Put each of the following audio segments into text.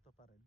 kwarto pa rin.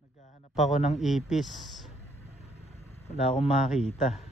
Naghahanap ako ng ipis. Wala akong makita.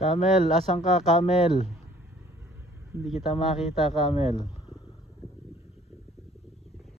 Camel, asan ka Camel? Hindi kita makita Camel.